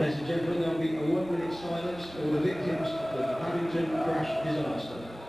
Ladies and gentlemen, there will be a one-minute silence for the victims of the Paddington crash disaster.